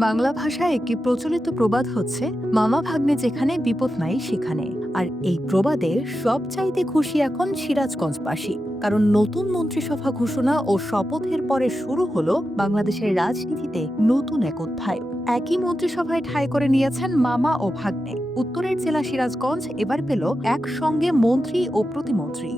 বাংলা ভাষায় একটি প্রচলিত প্রবাদ হচ্ছে, মামা ভাগ্নে যেখানে বিপদ নাই সেখানে। আর এই প্রবাদে সবচাইতে খুশি এখন সিরাজগঞ্জবাসী। কারণ নতুন মন্ত্রিসভা ঘোষণা ও শপথের পরে শুরু হলো বাংলাদেশের রাজনীতিতে নতুন এক অধ্যায়। একই মন্ত্রিসভায় ঠাঁই করে নিয়েছেন মামা ও ভাগ্নে। উত্তরের জেলা সিরাজগঞ্জ এবার পেল একসঙ্গে মন্ত্রী ও প্রতিমন্ত্রী।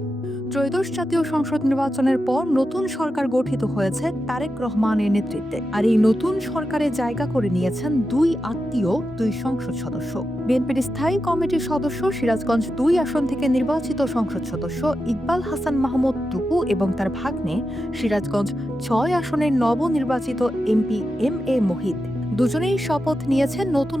ত্রয়োদশ জাতীয় সংসদ নির্বাচনের পর নতুন সরকার গঠিত হয়েছে তারেক রহমানের নেতৃত্বে। আর এই নতুন সরকারে জায়গা করে নিয়েছেন দুই আত্মীয়, দুই সংসদ সদস্য। বিএনপির স্থায়ী কমিটির সদস্য সিরাজগঞ্জ দুই আসন থেকে নির্বাচিত সংসদ সদস্য ইকবাল হাসান মাহমুদ টুকু এবং তার ভাগ্নে সিরাজগঞ্জ ছয় আসনের নবনির্বাচিত এমপি এম এ মোহিত। দুজনেই শপথ নিয়েছেন নতুন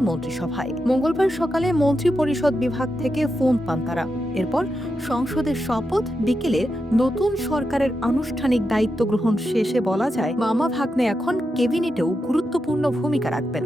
মন্ত্রিসভায়। মঙ্গলবার সকালে মন্ত্রী পরিষদ বিভাগ থেকে ফোন পান তারা। এরপর সংসদের শপথ বিকেলে নতুন সরকারের আনুষ্ঠানিক দায়িত্ব গ্রহণ শেষে বলা যায়, মামা ভাগ্নে এখন কেবিনেটেও গুরুত্বপূর্ণ ভূমিকা রাখবেন।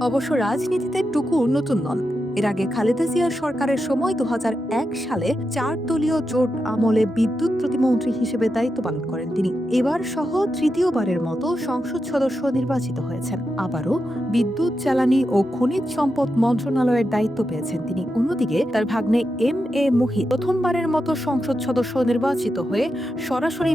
অবশ্য রাজনীতিতে টুকু নতুন নন। এর আগে খালেদা জিয়ার সরকারের সময় দুহাজার এক সালে চার দলীয় জোট আমলে বিদ্যুৎ প্রতিমন্ত্রী হিসেবে দায়িত্ব পালন করেন তিনি। এবার সহ তৃতীয়বারের মতো সংসদ সদস্য নির্বাচিত হয়েছেন। আবারও বিদ্যুৎ, জ্বালানি ও খনিজ সম্পদ মন্ত্রণালয়ের দায়িত্ব পেয়েছেন তিনি। অন্যদিকে তার ভাগ্নে এম এ মুহিত প্রথমবারের মতো সংসদ সদস্য নির্বাচিত হয়ে সরাসরি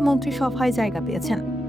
মন্ত্রিসভায় জায়গা পেয়েছেন।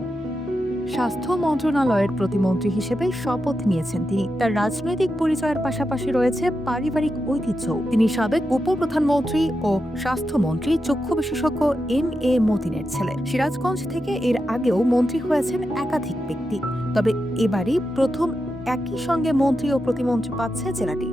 স্বাস্থ্য মন্ত্রণালয়ের প্রতিমন্ত্রী হিসেবে শপথ নিয়েছেন তিনি। তার রাজনৈতিক পরিচয়ের পাশাপাশি রয়েছে পারিবারিক ঐতিহ্য। তিনি সাবেক উপপ্রধানমন্ত্রী ও স্বাস্থ্যমন্ত্রী, চক্ষু বিশেষজ্ঞ এম এ মতিনের ছেলে। সিরাজগঞ্জ থেকে এর আগেও মন্ত্রী হয়েছেন একাধিক ব্যক্তি। তবে এবারই প্রথম একই সঙ্গে মন্ত্রী ও প্রতিমন্ত্রী পাচ্ছে জেলাটি।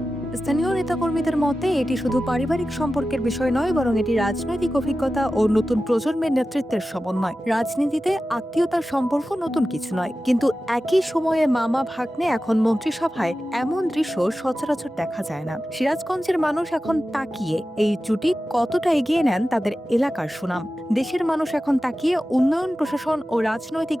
স্থানীয় নেতাকর্মীদের মতে, এটি শুধু পারিবারিক সম্পর্কের বিষয় নয়, বরং এটি রাজনৈতিক অভিজ্ঞতা ও নতুন প্রজন্মের নেতৃত্বের সমন্বয় রাজনীতিতে আত্মীয়তার সম্পর্ক নতুন কিছু নয়। কিন্তু একই সময়ে মামা ভাগ্নে এখন মন্ত্রিসভায় এমন দৃশ্য সচরাচর দেখা যায় না। সিরাজগঞ্জের মানুষ এখন তাকিয়ে এই জুটি কতটা এগিয়ে নেন তাদের এলাকার সুনাম। দেশের মানুষ এখন তাকিয়ে উন্নয়ন, প্রশাসন ও রাজনৈতিক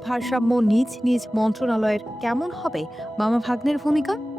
ভারসাম্য নিজ নিজ মন্ত্রণালয়ের কেমন হবে? মামা ভাগ্নের ভূমিকা?